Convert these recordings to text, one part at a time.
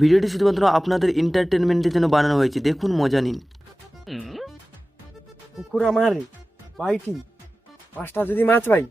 ভিডিওটি শুধুমাত্র আপনাদের এন্টারটেনমেন্টের জন্য বানানো হয়েছে। দেখুন মজা নিন। পুকুর আমার বাইটি। পাঁচটা যদি মাছ পাই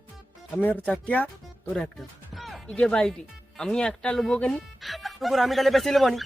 আমি আর চারটিয়া তোর একটা। এই যে বাইটি? আমি একটা লোবো কেন? পুকুর আমি তাহলে বেশি নেব নি।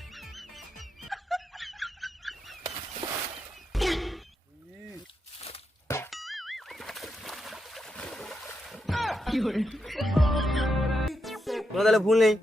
তাহলে ভুল নেই।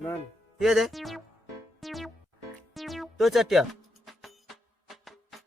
ঠিক আছে? তোর চারটিয়া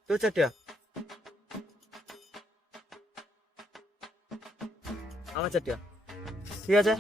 তোর চারটিয়া আমার চারটিয়া ঠিক আছে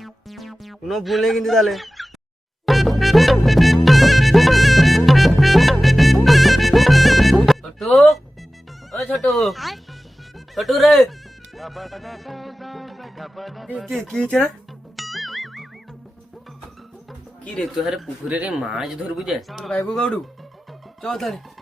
কোনো ভুল নেই কিন্তু তাহলে ছোট ও ছোট ছোট রে কি- কি কি হয়েছে না কি রে তুই হারে পুকুরে রে মাছ ধরবু যে তোর ভাইবু গাউডু ચૌધરી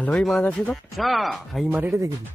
ভালোই মাছ আছে তো। হাই মারেটে দেখবি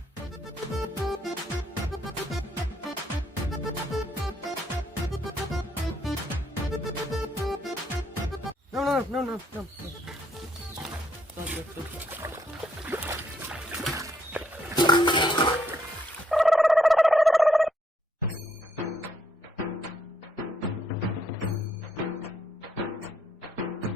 No, no, no, no, no.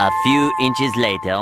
A few inches later.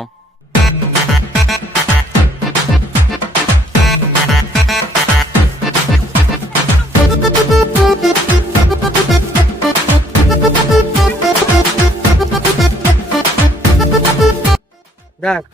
দেখ।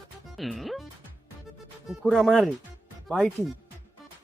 পুকুর আমার বাইটি।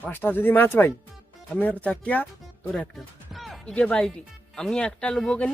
পাঁচটা যদি মাছ পাই আমি আর চারটিয়া তোর একটা। এই যে বাড়িটি আমি একটা লোবো কেন?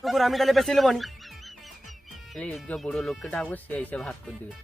পুকুর আমি তাহলে বেশি নেব নি। যে বড় লোককে ডাকবো সে এসে ভাগ করে দিবে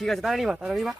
ঠিক আছে তাড়াতাড়ি বা তাড়াতাড়ি বা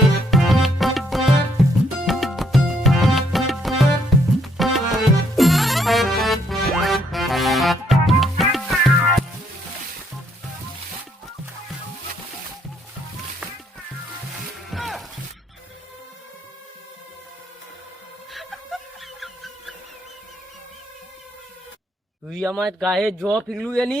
তুই আমার গায়ে জ ফিরলু জানি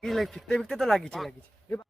কি লাগ ফিরতে ফিরতে তো লাগিয়েছে লাগিয়েছে এ বা-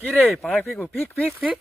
কি রে পাঁচ ফিক ফিক ফিক ফিক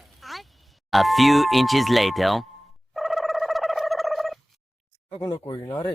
A few inches later. কোনো কই না রে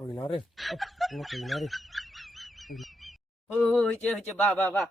কই না রে কোনো কই না রে ও হয়েছে হয়েছে বা বা বা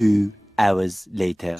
Two hours later.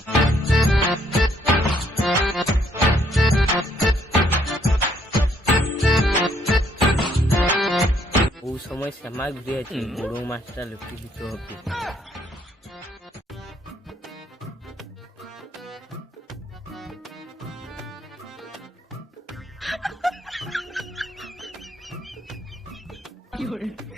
ও সময় শ্যামা ঘুরে আছে বড় মাছটা লুকিয়ে দিতে হবে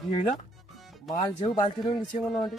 কি হইল? মাল যেও বালতি রয়ে নিচে মনে হয়।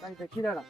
তাই দেখি দাঁড়া?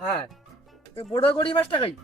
হ্যাঁ এ বড় গড়ি মাছটা খাই।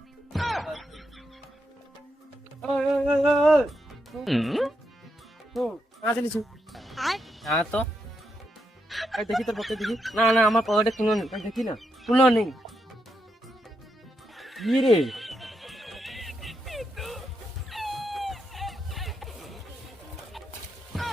ও, আছে নিচু হ্যাঁ তো। দেখি তোর পক্ষে দেখি। না না আমার পকেটে কোনো নেই। দেখি না কোনো নেই। কি রে?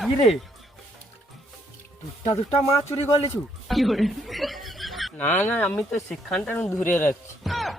কি রে? দুটা দুটা মাছ চুরি করলিছু না না আমি তো সেখানটা দূরে রাখছি।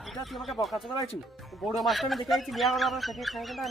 এটা তুই আমাকে বড় মাছটা আমি দেখে আইছি বিয়া করার সেটি খাই না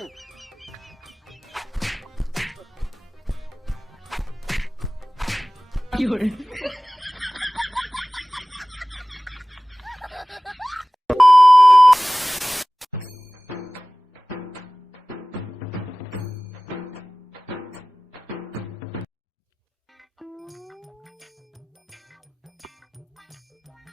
আমি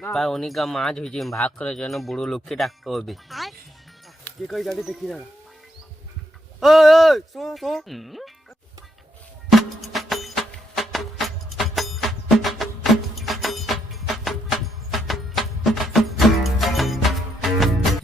না। বা অনেক মাছ হয়েছে ভাগ করার জন্য বড় লোককে ডাকতে হবে। কি কই গাড়ি দেখি না। ওই ওই শো শো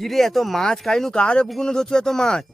কিরে এত মাছ খাইনু কারে পুকুনো ধরছু এত মাছ?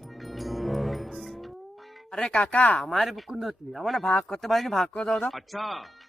আরে কাকা আমার বুকুন ধরতি আমার ভাগ করতে পারিনি ভাগ করে দাও তো।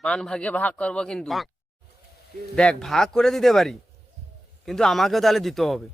মান ভাগে ভাগ করব কিন্তু। দেখ ভাগ করে দিতে পারি কিন্তু আমাকেও তাহলে দিতে হবে।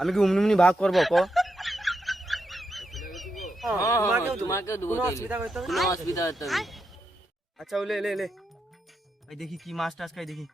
আমি কি উমনি ভাগ করব ক? হ্যাঁ, হ্যাঁ, তোমাকেও দেবো। কোনো অসুবিধা হতে। আচ্ছা ওলে লে লে এই দেখি কি মাছ টাছ খাই দেখি।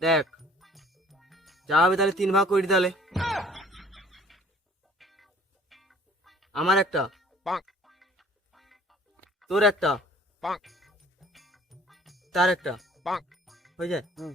দেখ যা হবে তাহলে তিন ভাগ করি তাহলে। আমার একটা। তোর একটা। তার একটা। হয়ে যায়? হুম।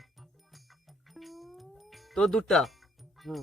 তোর দুটা। হুম।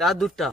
তার দুটা।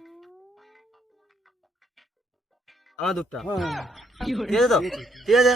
আমার দুটা। হ্যাঁ। ঠিক আছে তো? ঠিক আছে?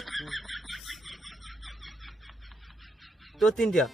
তোর তিনটা।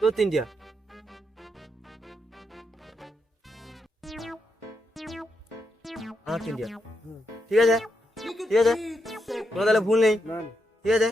তোর তিনটা আমার তিনটা হুম। ঠিক আছে? ঠিক আছে? কোনো তাহলে ভুল নেই। না না। ঠিক আছে?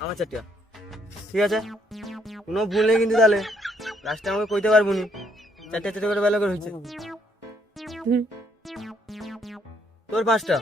আমার ঠিক আছে? কোনো ভুল নেই কিন্তু তাহলে। লাস্টে আমাকে কইতে পারব নি। চারটা চারটা করে বেলা করে হচ্ছে তোর পাঁচটা।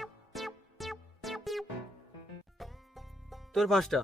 তোর পাঁচটা।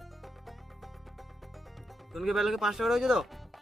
তোমাকে বেলাকে পাঁচটা করে হয়েছে তো?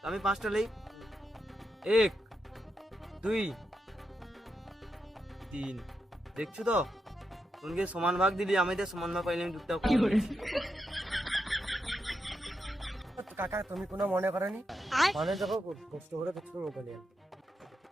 আমি পাঁচটা নেই। এক দুই তিন। দেখছ তো? তোমাকে সমান ভাগ দিলি আমাদের সমান ভাগ পাইলে আমি দুধটা। কাকা তুমি কোনো মনে করনি? মানে দেখো কষ্ট করে কিছু মোবাইল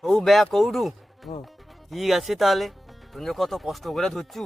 ও ব্যা কৌডু। হুম। ঠিক আছে তাহলে। তুমি কত কষ্ট করে ধরছু?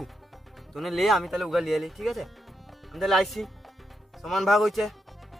তুমি লে আমি তাহলে উগা লিয়ে ঠিক আছে? আমি তাহলে আইসি সমান ভাগ হয়েছে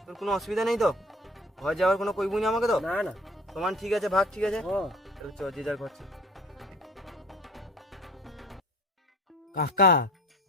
তোর কোনো অসুবিধা নেই তো? ঘর যাওয়ার কোনো কইবুনি আমাকে তো? না না। সমান ঠিক আছে ভাগ ঠিক আছে? চ যে যার কাকা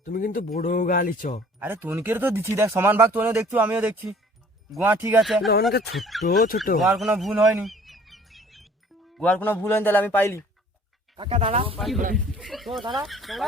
তুমি কিন্তু বড় গালিছ আরে তোনকের তো দিচ্ছি দেখ সমান ভাগ তোনে দেখছ আমিও দেখছি। গোয়া ঠিক আছে। অনেক ছোট ছোট গোয়ার কোনো ভুল হয়নি। গোয়ার কোনো ভুল হয়নি তাহলে আমি পাইলি। কাকা দাঁড়া তো দাঁড়া দাঁড়া